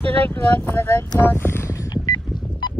いただきます。お願いします。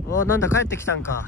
おなんだ帰ってきたんか